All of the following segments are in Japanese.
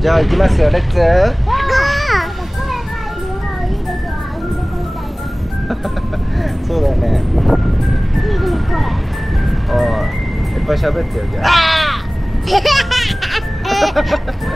じゃあ行きますよレッツ。そうだよね。うんいっぱい喋ってよじゃあ。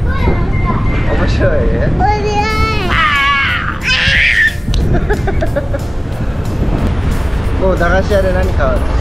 面白い。もう駄菓子屋で何買うの？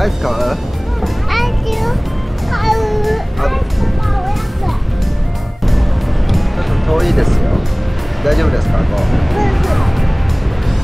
アイス買うちょっと遠いですよ。大丈夫ですかもう。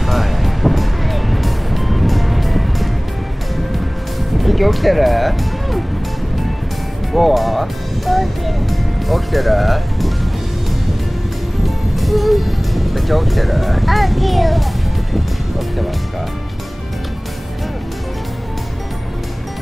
はい。ミキ起きてる？ゴーは？起きてる？めっちゃ起きてる？起きてますか？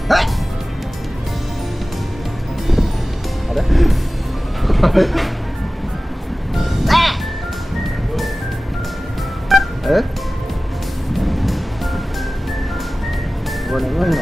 はい。あれ？あ れえ？これ眠いの？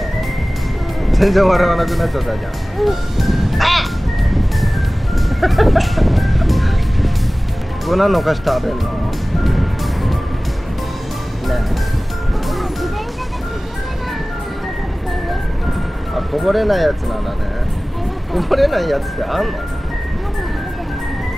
全然笑わなくなっちゃったじゃん。これ何のお菓子食べるの？こぼれないやつなんだね。こぼれないやつってあんの？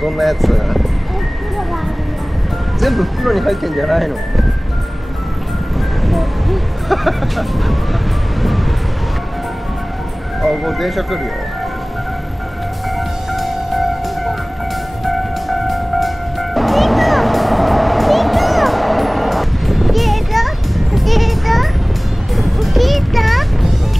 どんなやつ？全部袋に入ってんじゃないの？あもう電車来るよ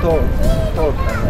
通る通るからね。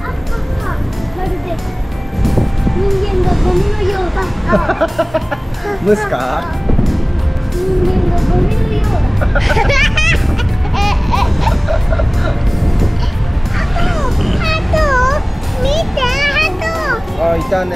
あっそかまるで人間がゴミのようだった。ムスか人間がゴミのようだ。あいたね。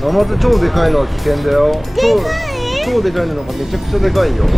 ナマズ超でかいのは危険だよでかい超でかいのかめちゃくちゃでかいよ。で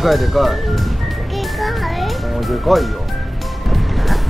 かいでかい。でかい。あでかいよ。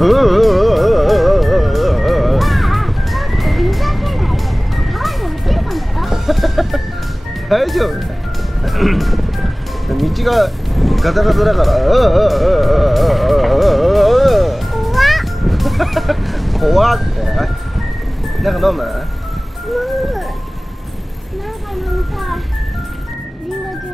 うんうううううううんうんうん大丈夫。道がガタガタだから。うううううう怖っ 怖って。なんか飲む？飲む。リン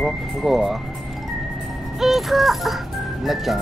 ゴゴーは？なっちゃん？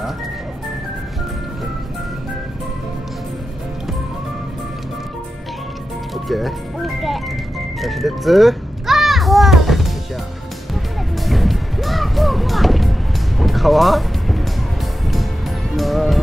オッケー。よしレッツ。よっしゃ川？あ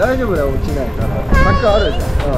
大丈夫だよ落ちないから。柵あるじゃん。うん。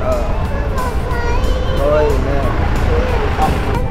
あかわいいね。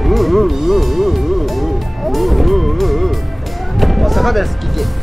ううううううううう。うううお坂ですキキ。一回もう一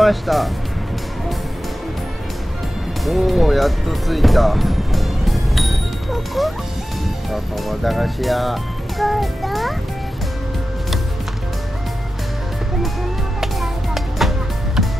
ました。おおやっと着いた。ここ？ここ駄菓子屋。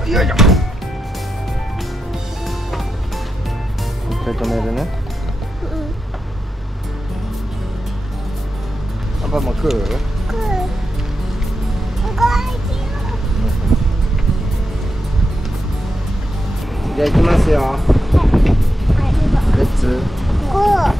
いしょ。一回止めるね。うん。パパも食う？じゃあ行きますよ。レッツ。こあ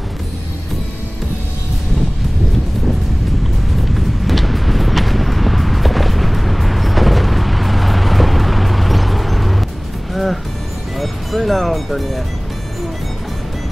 暑いな本当に。うんこ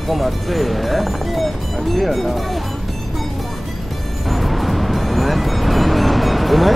こも暑いね、うん暑いよな。うんうまい？うまい？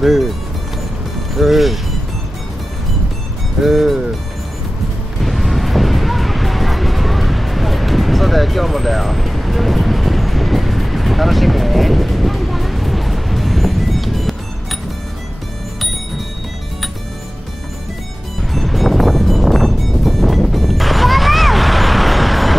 ブーブーブーそうだよ今日もだよ。楽しみ。お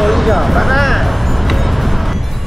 いいじゃん。バナナ。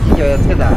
金魚やっつけた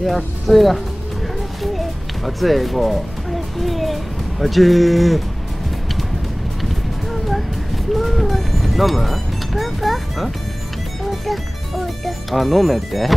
いや暑いな。暑い行こう暑い。飲む？あ飲めって。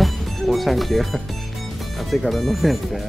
おサンキュー暑いから飲めって。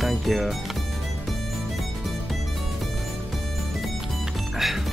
サンキュー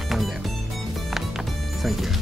なんだよ。サンキュー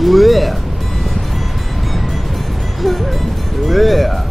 うえや。うえや